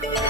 Música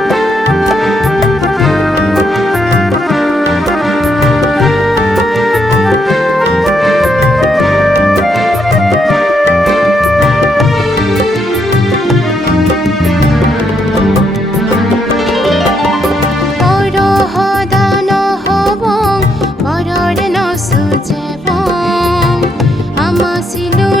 ছিল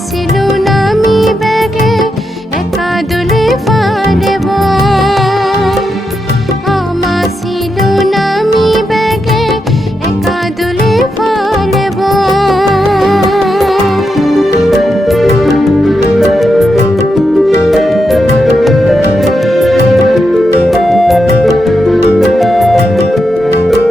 আমাছিলো নামি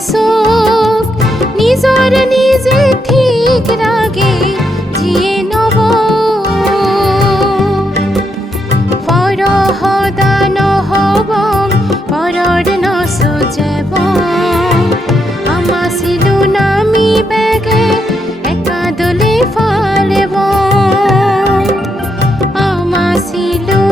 সিন্দিস নিজর নিজে ঠিক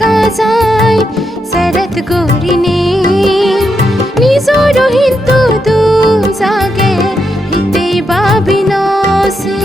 গাজায় সরত গরিনে। নিজরহীন তো দু জাগে হিতে বাবিনসে।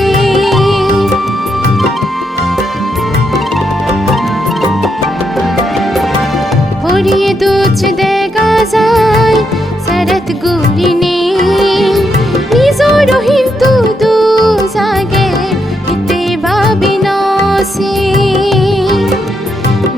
হরিয়ে দুচ দে গাজায় সরত গরিনে।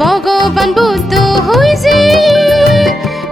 ভগবান বুদ্ধ হইছে,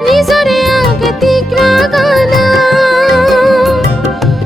নিজরে আগে তিক্রা গানা।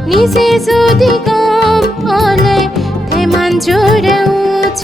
নিজে যদি কম হলে থেমান জোরে উচ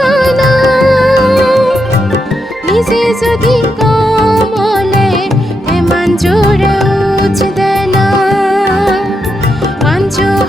গানা। নিজে যদি কম হলে জোরে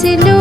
c'est l'eau.